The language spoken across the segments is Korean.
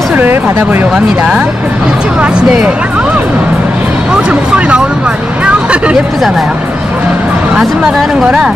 시술을 받아보려고 합니다. 유튜브 하시는 네. 거예요? 어, 제 목소리 나오는 거 아니에요? 예쁘잖아요. 아줌마가 하는 거라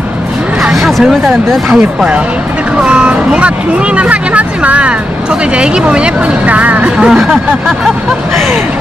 다 젊은 사람들은 다 예뻐요. 근데 그거 뭔가 동의는 하긴 하지만 저도 이제 애기 보면 예쁘니까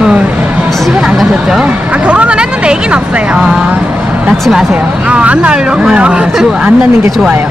어, 시집은 안 가셨죠? 아, 결혼은 했는데 애기는 없어요 아, 낳지 마세요. 어, 안 낳으려고요 아, 조- 안 낳는 게 좋아요.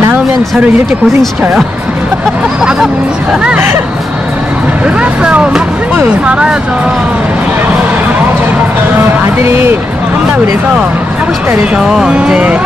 낳으면 저를 이렇게 고생시켜요. 아버님이시구나 왜 그랬어요? 엄마 어휴. 말아야죠 어, 아들이 한다 그래서 하고 싶다 그래서 이제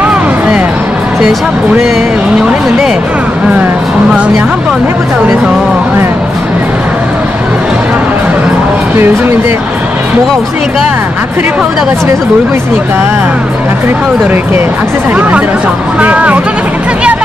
네, 제샵 오래 운영을 했는데 어, 엄마 그냥 한번 해보자 그래서 네. 요즘 이제 뭐가 없으니까 아크릴 파우더가 집에서 놀고 있으니까 아크릴 파우더로 이렇게 악세사리 아, 만들어서. 네, 네. 어쩐지 되게 특이하다고 생각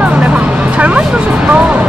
했었는데 방금 젊으셨어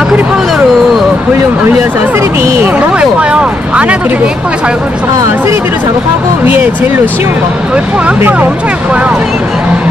아크릴 파우더로 볼륨 올려서 3D 어, 너무 예뻐요 안에도 네, 되게 예쁘게 잘 그리셨고 어, 3D로 작업하고 위에 젤로 씌운 거 예뻐요, 예뻐요. 네, 네. 엄청 예뻐요.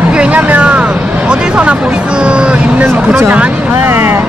이게 왜냐면 어디서나 볼 수 있는 뭐 그런 게 아니니까. 네.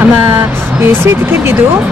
아마 이 스위트 캔디도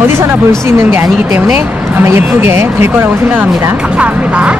어디서나 볼 수 있는 게 아니기 때문에 아마 예쁘게 될 거라고 생각합니다. 감사합니다.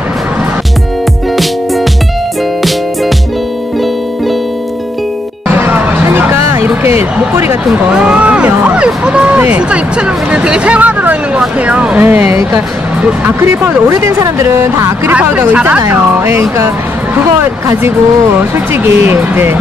이렇게 목걸이 같은 거 아, 하면 예쁘다. 네. 진짜 입체적인데 되게 생화 들어있는 것 같아요. 네, 그러니까 뭐 아크릴 파우더 오래된 사람들은 다 아크릴 아크릴 파우더가 있잖아요. 잘하죠. 네, 그러니까 그거 가지고 솔직히 이제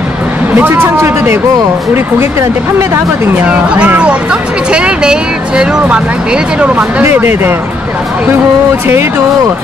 매출 맞아. 창출도 되고 우리 고객들한테 판매도 하거든요. 그걸로 어차피 제일 네일 재료로 만나, 네일 재료로 만드는 네네네. 거니까. 그리고 젤도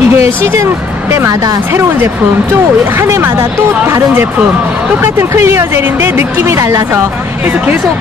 이게 시즌 때마다 새로운 제품, 또 한 해마다 또 다른 제품, 똑같은 clear 젤인데 느낌이 달라서 그래서 계속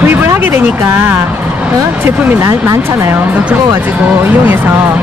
구입을 하게 되니까 어? 제품이 나- 많잖아요. 그러니까 그거 가지고 이용해서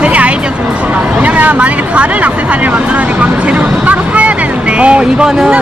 되게 아이디어 좋으시다. 왜냐면 만약에 다른 액세서리를 만들어야니까 재료를 또 따로 사야 되는데. 어 이거는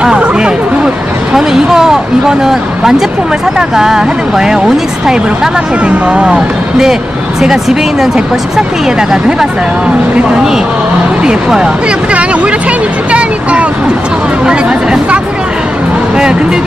아, 예. 그리고 저는 이거 이거는 완제품을 사다가 하는 거예요. 오닉스 타입으로 까맣게 된 거. 근데 제가 집에 있는 제 거 14K에다가도 해봤어요. 그랬더니 또 예뻐요. 근데 예쁘지 아니 오히려 체인이 좋죠. 네, 맞아요. 싸구려. 네, 근데도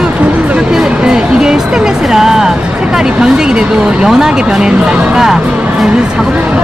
이렇게 네, 이게 스테인레스라 색깔이 변색이 돼도 연하게 변해진다니까 네, 그래서 작업해보는 거.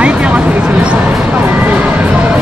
아이디어가 되게 재밌어요.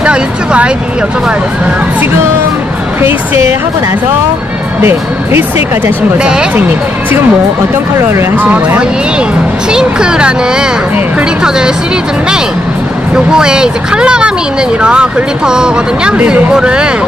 이따 유튜브 아이디 여쭤봐야겠어요. 지금 베이스 하고 나서 네 베이스 젤까지 하신 거죠, 네. 선생님? 지금 뭐 어떤 컬러를 하신 어, 거예요? 저희 트윙크라는 네. glitter 젤 시리즈인데 요거에 이제 컬러감이 있는 이런 glitter거든요. 그래서 네네. 요거를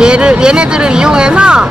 얘를 얘네들을 이용해서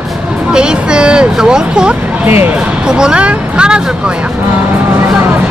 베이스 one coat 네. 부분을 깔아줄 거예요. 아,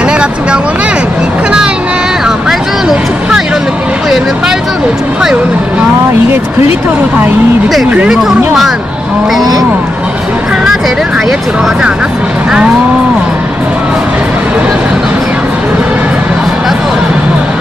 얘네 같은 경우는 이큰 아이는 어, 빨주 노초파 이런 느낌이고 얘는 빨주 노초파 이런 느낌이에요. 아, 이게 glitter로 다 이 느낌이 네? glitter로만. 어. 네. 칼라 젤은 아예 들어가지 않았습니다. 아.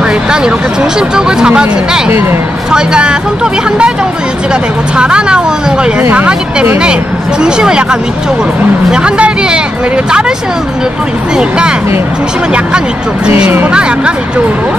어, 일단 이렇게 중심 쪽을 잡아주되 네, 네네. 저희가 손톱이 한 달 정도 유지가 되고 자라 나오는 걸 예상하기 네, 때문에 네, 음. 중심을 약간 위쪽으로 그냥 한 달 뒤에 이렇게 자르시는 분들도 있으니까 네. 중심은 약간 위쪽 네. 중심보다 약간 위쪽으로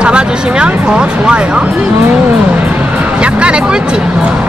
잡아주시면 더 좋아요 오. 약간의 꿀팁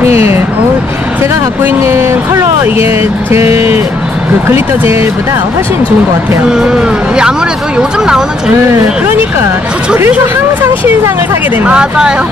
네. 어, 제가 갖고 있는 컬러 이게 젤, 그 glitter 젤보다 훨씬 좋은 것 같아요. 음, 이게 아무래도 요즘 나오는 네, 젤들이 그러니까. 그래서 항상 신상을 사게 되는 거야. 맞아요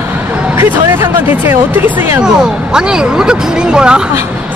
그 전에 산 건 대체 어떻게 쓰냐고. 어, 아니 왜 이렇게 구린 거야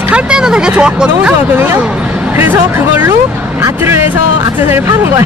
살 때는 되게 좋았거든요 너무 좋았거든요. 응. 그래서 그걸로 아트를 해서 악세사리를 파는 거야.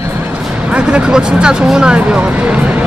아 근데 그거 진짜 좋은 아이디어 같아요.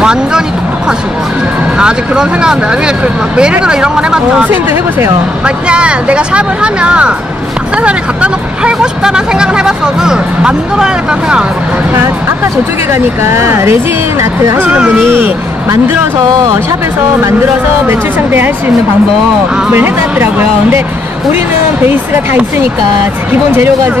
완전히 똑똑하신 것 같아요. 나 아직 그런 생각은 나중에 그, 막 예를 들어 이런 건 해봤죠. 어, 선생님도 해보세요. 막 그냥 내가 샵을 하면 액세서리 갖다 놓고 팔고 싶다는 생각을 해봤어도 만들어야겠다는 생각 안 해봤거든요. 아, 아까 저쪽에 가니까 레진 아트 하시는 분이 만들어서 샵에서 만들어서 매출 상대할 수 있는 방법을 아. 해놨더라고요. 근데 우리는 베이스가 다 있으니까 기본 재료 가지고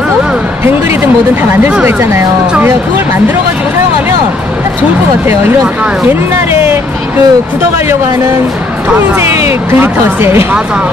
응. 뱅글이든 뭐든 다 만들 수가 응, 있잖아요. 그래서 그걸 만들어 가지고 사용하면 딱 좋을 것 같아요. 이런 맞아요. 옛날에 그 굳어가려고 하는 통젤 glitter. 젤. 맞아.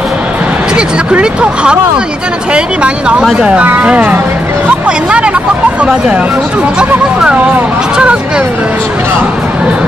특히 진짜 glitter 가루는 이제는 젤이 많이 나오니까 맞아요. 네. 썩 섞어 옛날에나 섞었어. 맞아요. 요즘 누가 섞었어요? 귀찮아 죽겠는데.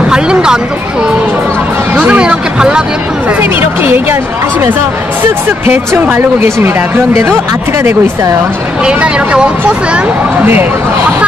발림도 안 좋고. 요즘은 네. 이렇게 발라도 예쁜데. 선생님이 이렇게 얘기하시면서 쓱쓱 대충 바르고 계십니다. 그런데도 아트가 되고 있어요. 일단 이렇게 one coat은 네.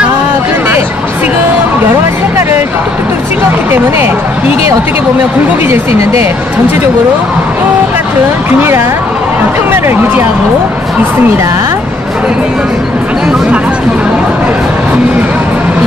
아, 그런데 지금 여러 가지 색깔을 뚝뚝뚝뚝 찍었기 때문에 이게 어떻게 보면 굴곡이 될 수 있는데 전체적으로 똑같은 균일한 어, 평면을 유지하고 있습니다.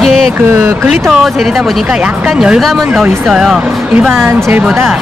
이게 그 glitter 젤이다 보니까 약간 열감은 더 있어요. 일반 젤보다.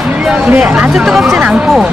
근데 아주 뜨겁진 않고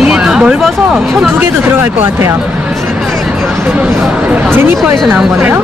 이게 또 넓어서 손 두 개도 들어갈 것 같아요. 제니퍼에서 나온 거네요.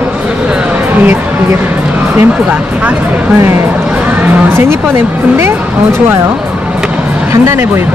이게, 이게 램프가. 아, 네. 어, 제니퍼 램프인데, 어, 좋아요. 단단해 보이고.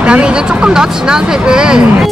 그다음에 이제 조금 더 진한 색은 음.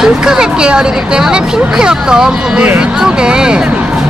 핑크색 계열이기 때문에 핑크였던 부분 네. 위쪽에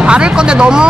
바를 건데 너무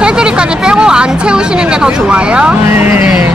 테두리까지 빼고 안 채우시는 게 더 좋아요. 네.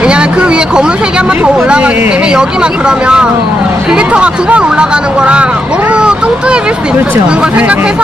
왜냐면 그 위에 검은색이 한 번 더 올라가기 네. 때문에 여기만 그러면 glitter가 두 번 올라가는 거랑 너무 뚱뚱해질 수 있- 그렇죠. 있는 걸 네, 생각해서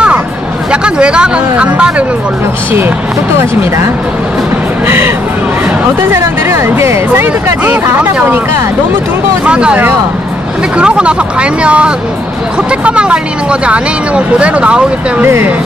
약간 외곽은 음. 안 바르는 걸로. 역시 똑똑하십니다. 어떤 사람들은 이제 사이드까지 어, 다 하다 그럼요. 보니까 너무 두꺼워지는 맞아요. 거예요. 근데 그러고 나서 갈면 겉에 거만 갈리는 거지 안에 있는 건 그대로 나오기 때문에 네.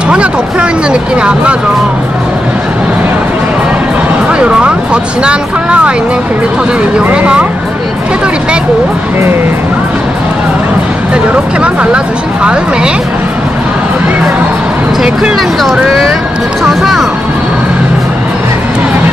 전혀 덮여 있는 느낌이 안 나죠. 이런 더 진한 컬러가 있는 glitter를 이용해서 테두리 빼고 네. 일단 이렇게만 발라주신 다음에 젤 cleanser를 묻혀서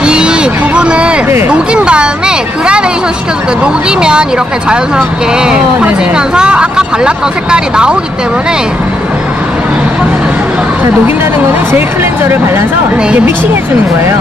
이 부분을 네. 녹인 다음에 그라데이션 시켜줄게요. 녹이면 이렇게 자연스럽게 어. 퍼지면서 아까 발랐던 색깔이 나오기 때문에 자, 녹인다는 거는 젤 cleanser를 발라서 네. 이게 믹싱 해주는 거예요.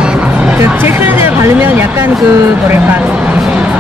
그 젤 cleanser를 바르면 약간 그 뭐랄까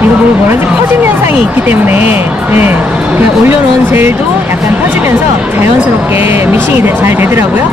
이거 뭐 뭐라지 퍼짐 현상이 있기 때문에 네, 그냥 올려놓은 젤도 약간 퍼지면서 자연스럽게 믹싱이 되- 잘 되더라고요.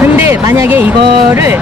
근데 만약에 이거를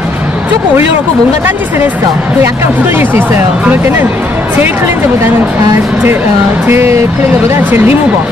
조금 올려놓고 뭔가 딴짓을 했어. 그 약간 굳어질 수 있어요. 그럴 때는 젤 cleanser보다는 아, 젤, 어, 젤 클렌저보다 젤 리무버,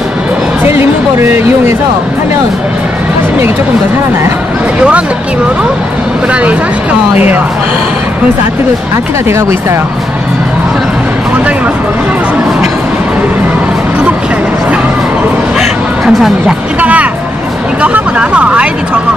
젤 리무버를 이용해서 하면 퍼짐력이 조금 더 살아나요. 이런 느낌으로 그라데이션 어, 시켜줄게요. 예. 벌써 아트가, 아트가 돼가고 있어요. 원장님 말씀 너무 좋으신데 구독해야겠다. 감사합니다. 이따가 이거 하고 나서 아이디 적어.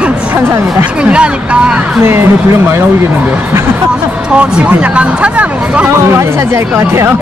감사합니다. 지금 일하니까 네. 오늘 분량 많이 나오겠는데요. 어, 저 지분 약간 차지하는 거죠? 어, 많이 차지할 것 같아요.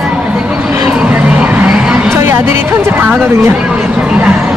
저희 아들이 편집 다 하거든요.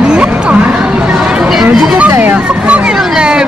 능력자. 어, 능력자예요. 속성이는데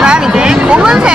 다음 이제 검은색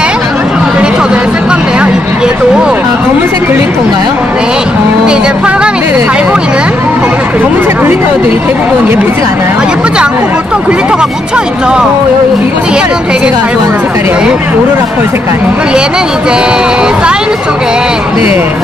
glitter를 쓸 건데요. 이- 얘도 아, 검은색 glitter인가요? 네. 어. 근데 이제 펄감이 네네네. 잘 보이는 검은색 glitter. 검은색 glitter들이 대부분 예쁘지가 않아요. 아, 예쁘지 않고 glitter가 묻혀있죠. 어, 여기 이거 근데 얘는 되게 제가 잘 좋아하는 보여요. 색깔이에요. 오- 오로라 펄 색깔. 그리고 얘는 이제 사이드 쪽에 네.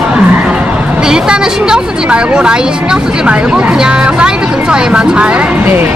근데 일단은 신경 쓰지 말고 라인 신경 쓰지 말고 그냥 사이드 근처에만 잘 네.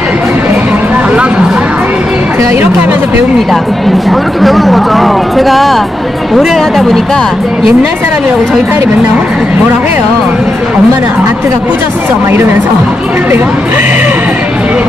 발라주세요. 제가 이렇게 하면서 배웁니다. 어, 이렇게 배우는 거죠. 제가 오래 하다 보니까 옛날 사람이라고 저희 딸이 맨날 혼- 뭐라 해요. 엄마는 아트가 꾸졌어 막 이러면서 내가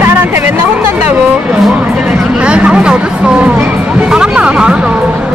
딸한테 맨날 혼난다고. 에이 그런 게 어딨어. 사람마다 다르죠.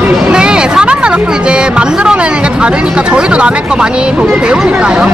근데 사람마다 또 이제 만들어내는 게 다르니까 저희도 남의 거 많이 보고 배우니까요.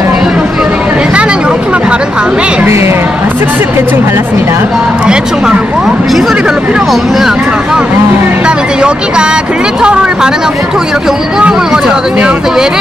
일단은 이렇게만 바른 다음에 네, 아, 슥슥 대충 발랐습니다. 대충 바르고 기술이 별로 필요가 없는 아트라서 그 다음 에 이제 여기가 glitter를 바르면 보통 이렇게 우글우글거리거든요 네. 그래서 얘를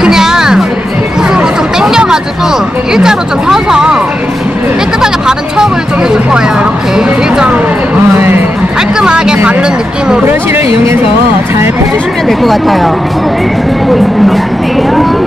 그냥 붓으로 좀 당겨가지고 일자로 좀 펴서 깨끗하게 바른 척을 좀 해줄 거예요 이렇게 일자로 어, 네. 깔끔하게 네. 바른 느낌으로 브러쉬를 이용해서 잘 펴주시면 될 것 같아요.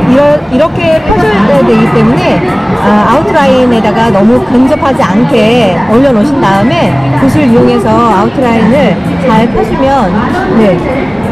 이러, 이렇게 펴줘야 되기 때문에 아, 아웃라인에다가 너무 근접하지 않게 올려놓으신 다음에 붓을 이용해서 아웃라인을 잘 펴주면 네,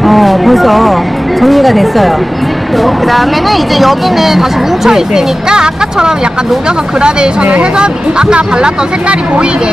어, 벌써 정리가 됐어요. 그 다음에는 이제 여기는 다시 뭉쳐 네, 네. 있으니까 아까처럼 약간 녹여서 그라데이션을 네. 해서 아까 발랐던 색깔이 보이게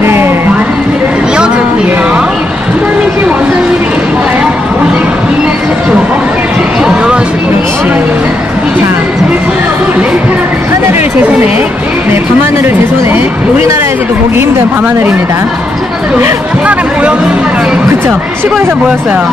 네. 이어줄게요. 이런 식으로. 자, 하늘을 제 손에, 네, 밤하늘을 제 손에, 우리나라에서도 보기 힘든 밤하늘입니다. 옛날엔 보였는데. 그쵸? 시골에서 보였어요.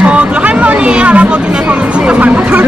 저그 할머니, 잘 보여요.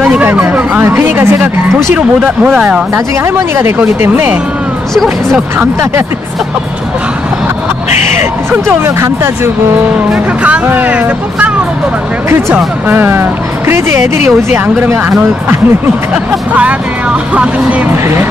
그러니까요. 아, 그러니까 제가 도시로 못, 와, 못 와요. 나중에 할머니가 될 거기 때문에 시골에서 감 따야 돼서. 손주 오면 감 따주고. 그 감을 예. 이제 꽃감으로도 만들고. 그쵸. 어. 그래야지 애들이 오지. 안 그러면 안, 오, 안 오니까. 가야 돼요, 아드님.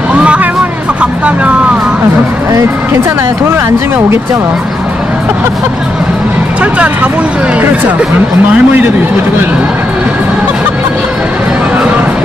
엄마 할머니에서 감 따면 어, 에, 괜찮아요. 돈을 안 주면 오겠죠, 뭐. 철저한 자본주의. 그렇죠. 엄마 할머니들도 유튜브 찍어야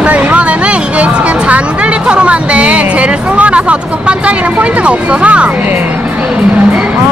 죠. 근데 이번에는 이게 지금 잔 glitter로만 된 네. 젤을 쓴 거라서 조금 반짝이는 포인트가 없어서 네.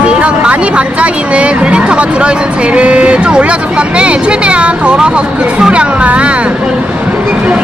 이제 이런 많이 반짝이는 glitter가 들어있는 젤을 좀 올려줄 건데 최대한 덜어서 극소량만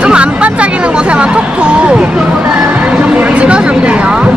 좀 안 반짝이는 곳에만 톡톡 찍어줄게요.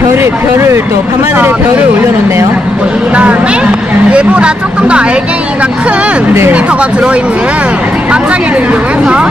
별을, 별을 또, 밤하늘에 그쵸, 별을 네. 올려놓네요. 그 다음에 얘보다 조금 더 알갱이가 큰 네. glitter가 들어있는 반짝이를 이용해서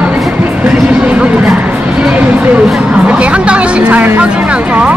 이렇게 한 덩이씩 잘 펴주면서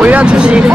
올려주시고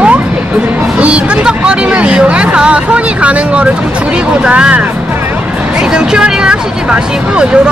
이 끈적거림을 이용해서 손이 가는 거를 좀 줄이고자 지금 curing을 하시지 마시고 이런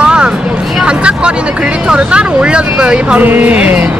반짝거리는 glitter를 따로 올려줄 거예요 이 바로 위에 네.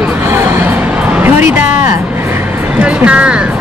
별이다. 그러니까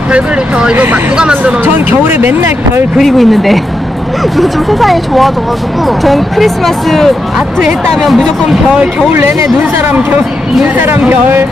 별 glitter 이거 마- 누가 만들었는지 전 겨울에 맨날 별 그리고 있는데. 요즘 세상이 좋아져가지고 전 크리스마스 아트 했다면 무조건 별, 겨울 내내 눈사람, 겨, 눈사람 별.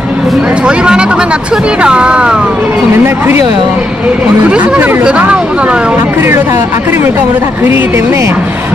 저희 반에도 맨날 트리랑 저 맨날 그려요. 저는 아크릴로 다- 대단한 거잖아요. 아크릴로 다, 아크릴 물감으로 다 그리기 때문에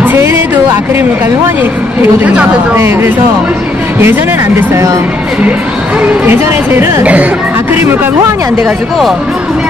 쟤네도 아크릴 물감이 호환이 되거든요. 되죠, 되죠. 네, 그래서 예전엔 안 됐어요. 예전에 젤은 아크릴 물감이 호환이 안 돼가지고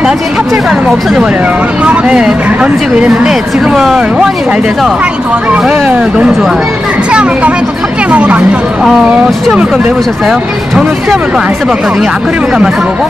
나중에 탑젤 바르면 없어져 버려요. 네, 번지고 이랬는데 지금은 호환이 잘 돼서 향이 좋아져가지고 네, 너무 좋아요. 수채화 물감 해도 탑재 먹어도 안 좋아요. 어, 수채화 물감도 해보셨어요? 저는 수채화 물감 안 써봤거든요. 아크릴 물감만 써보고.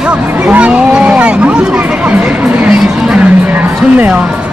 어, 좋네요.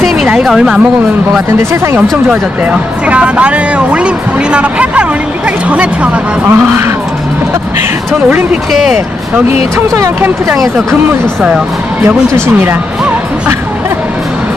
쌤이 나이가 얼마 안 먹은 것 같은데 세상이 엄청 좋아졌대요. 제가 나를 올림 우리나라 88 올림픽 하기 전에 태어나가지고 아, 전 올림픽 때 여기 청소년 캠프장에서 근무했었어요. 여군 출신이라.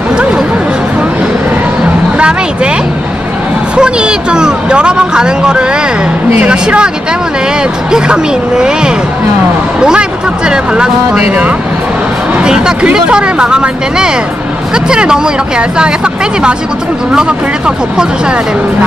완전 너무 멋있어. 그다음에 이제 손이 좀 여러 번 가는 거를 네. 제가 싫어하기 때문에 두께감이 있는 어, no wipe top 젤을 발라줄 아, 거예요. 일단 glitter를 마감할 때는 끝을 너무 이렇게 얄쌍하게 싹 빼지 마시고 조금 눌러서 glitter 덮어주셔야 됩니다.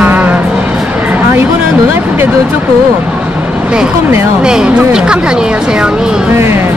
아, 이거는 non-wipe 때도 조금 네. 두껍네요. 네, 좀 thick한 편이에요, 제형이. 네.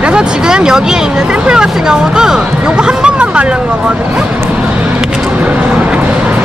그래서 지금 여기에 있는 샘플 같은 경우도 요거 한 번만 바른 거거든요.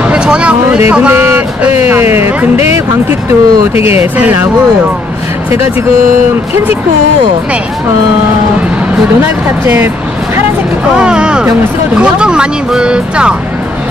근데 전혀 어, 네, glitter가 근데, 예. 근데 광택도 되게 잘 네, 나고, 좋아요. 제가 지금 캔지코, 네. 어, 그 non-wipe top젤 파란색 뚜껑 음, 병을 쓰거든요. 그거 좀 많이 묽죠?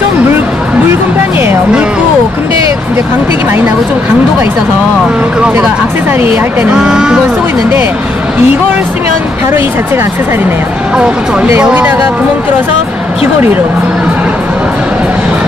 좀 물, 묽은 편이에요. 네. 묽고, 근데 이제 광택이 많이 나고 좀 강도가 있어서, 음, 제가 그렇죠. 악세사리 할 때는 음. 그걸 쓰고 있는데, 이걸 쓰면 바로 이 자체가 악세사리네요. 어, 그쵸. 네, 이거 여기다가 구멍 뚫어서 귀걸이로.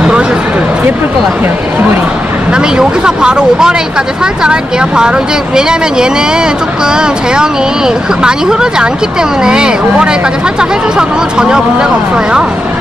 그러실 수도 있죠. 예쁠 것 같아요, 귀걸이. 그 다음에 여기서 바로 overlay까지 살짝 할게요. 바로 이제 왜냐면 얘는 조금 제형이 흐- 많이 흐르지 않기 때문에 오버레이까지 살짝 해주셔도 전혀 문제가 없어요.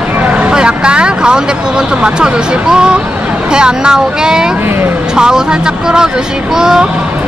그래서 약간 가운데 부분 좀 맞춰주시고 배 안 나오게 네. 좌우 살짝 끌어주시고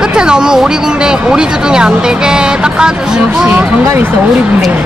끝에 너무 오리궁뎅 오리주둥이 안 되게 닦아주시고 역시 정감 있어, 오리분댕이.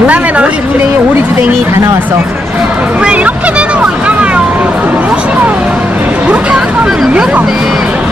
그다음에 오리, 넣으십시오. 오리분댕이, 오리주댕이 다 나왔어. 왜 이렇게 되는 거 있잖아요. 너무 싫어. 그렇게 하는 사람은 이해가 안 돼.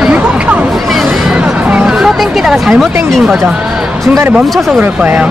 이렇게 하는 거. 어, 풀어 땡기다가 잘못 땡긴 거죠. 중간에 멈춰서 그럴 거예요.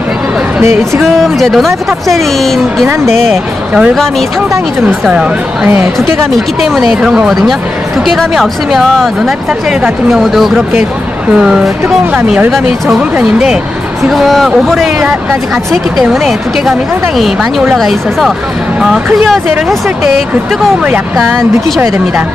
네, 지금 이제 non-wipe top젤이긴 한데 열감이 상당히 좀 있어요. 네, 두께감이 있기 때문에 그런 거거든요. 두께감이 없으면 non-wipe top젤 같은 경우도 그렇게 그 뜨거운 감이 열감이 적은 편인데 지금은 overlay까지 같이 했기 때문에 두께감이 상당히 많이 올라가 있어서 어, clear 젤을 했을 때 그 뜨거움을 약간 느끼셔야 됩니다.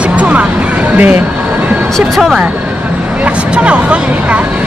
10초만. 네, 10초만. 딱 10초면 없어지니까.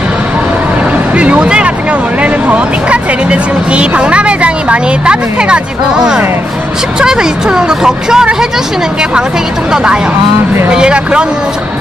그리고 요젤 같은 경우는 원래는 더 thick한 젤인데 지금 이 박람회장이 많이 따뜻해가지고 네. 어, 네. 10초에서 20초 정도 더 cure를 해주시는 게 광택이 좀 더 나아요. 아, 그래요? 얘가 그런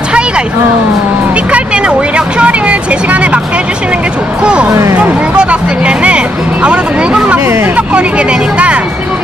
차이가 있어요. 어. thick할 때는 오히려 curing을 제 시간에 맞게 해주시는 게 좋고 네. 좀 묽어졌을 때는 아무래도 묽은 만큼 네. 끈적거리게 되니까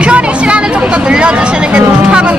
curing 시간을 좀 더 늘려주시는 게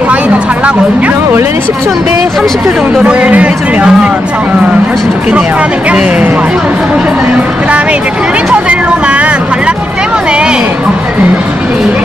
광이 더잘 나거든요. 그러면 원래는 10초인데 30초 정도를 해주면 어, 훨씬 그렇게 좋겠네요. 하는 게 네. 좋아요. 그 다음에 이제 glitter 젤로만 발랐기 때문에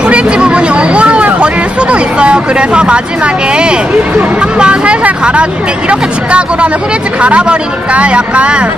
free edge 부분이 오글오글거릴 수도 있어요. 그래서 마지막에 한번 살살 갈아줄게. 이렇게 직각으로 하면 free edge 갈아버리니까 약간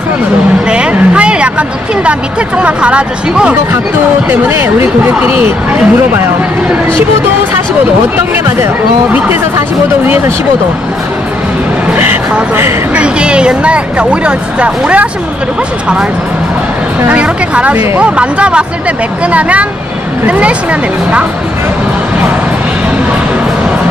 네 파일 약간 눕힌 다음 밑에 쪽만 갈아주시고 이거 각도 때문에 우리 고객들이 물어봐요. 15도, 45도 어떤 게 맞아요? 어, 밑에서 45도, 위에서 15도. 맞아. 그러니까 이게 옛날 그러니까 오히려 진짜 오래 하신 분들이 훨씬 잘 알죠. 그럼 이렇게 갈아주고 네. 만져봤을 때 매끈하면 끝내시면 됩니다.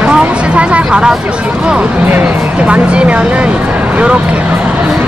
그래서 혹시 살살 갈아주시고 이렇게 만지면은 이렇게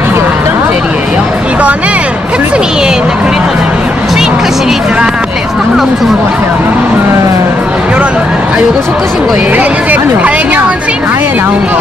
이게 어떤 젤이에요? 이거는 캡스미에 있는 glitter 젤이에요. 트윙크 시리즈랑 네, 스타플러스 것 같아요. 이런 아, 요거 섞으신 거예요? 네, 이제 아니요. 발명은 트윙크 아예 나온 거.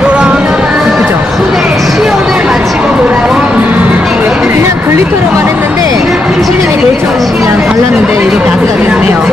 이런 그죠? 시연을 마치고 돌아온 그냥 glitter로만 했는데 손님이 대충 그냥 발랐는데 이렇게 아득아득하네요.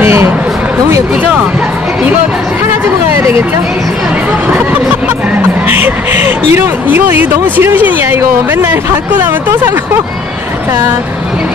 네, 너무 예쁘죠? 이거 사가지고 가야 되겠죠? 이름 이거 이거 너무 지름신이야 이거 맨날 받고 나면 또 사고. 자,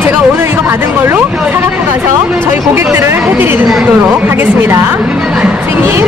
제가 오늘 이거 받은 걸로 사갖고 가서 저희 고객들을 해드리도록 하겠습니다. 선생님,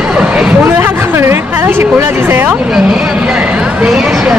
오늘 한 거를 하나씩 골라주세요. 알려주세요.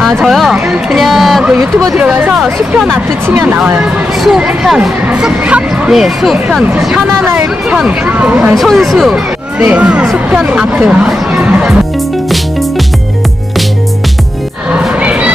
아 저요? 그냥 그 유튜버 들어가서 수편 아트 치면 나와요. 수편. 수편? 네 수편. 편안할 편. 아, 손수. 네 수편 아트.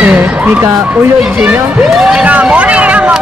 네 그러니까 올려주시면 제가 머리를 한번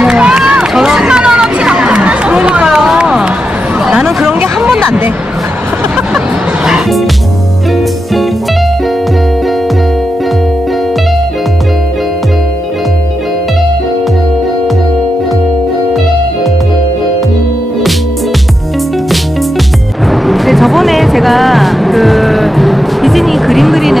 제가 그 디즈니 그림 그리는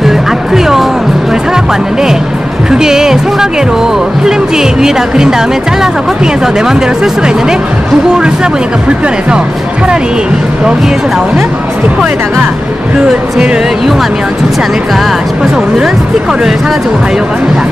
그 아트용을 사갖고 왔는데 그게 생각외로 필름지 위에다 그린 다음에 잘라서 커팅해서 내 맘대로 쓸 수가 있는데 그거를 쓰다 보니까 불편해서 차라리 여기에서 나오는 스티커에다가 그 젤을 이용하면 좋지 않을까 싶어서 오늘은 스티커를 사가지고 가려고 합니다.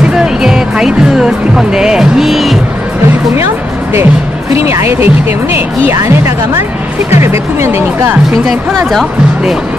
지금 이게 가이드 스티커인데 이 여기 보면 네 그림이 아예 돼 있기 때문에 이 안에다가만 색깔을 메꾸면 되니까 굉장히 편하죠. 네.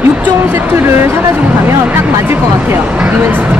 그래서 6종 세트를 사가지고 가면 딱 맞을 것 같아요.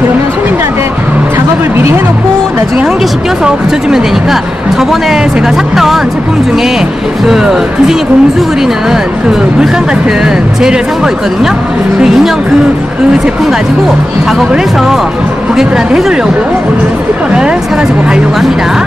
그러면, 손님들한테 작업을 미리 해놓고 나중에 한 개씩 껴서 붙여주면 되니까 저번에 제가 샀던 제품 중에 그 디즈니 공주 그리는 그 물감 같은 젤을 산 거 있거든요. 그 인형 그, 그 제품 가지고 작업을 해서 고객들한테 해주려고 오늘 스티커를 사가지고 가려고 합니다.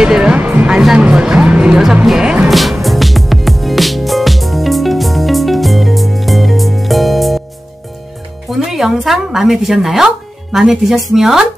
얘들은 안 사는 걸로 여섯 개. 오늘 영상 마음에 드셨나요? 마음에 드셨으면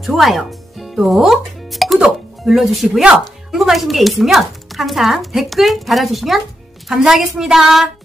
좋아요 또 구독 눌러주시고요. 궁금하신 게 있으면 항상 댓글 달아주시면 감사하겠습니다.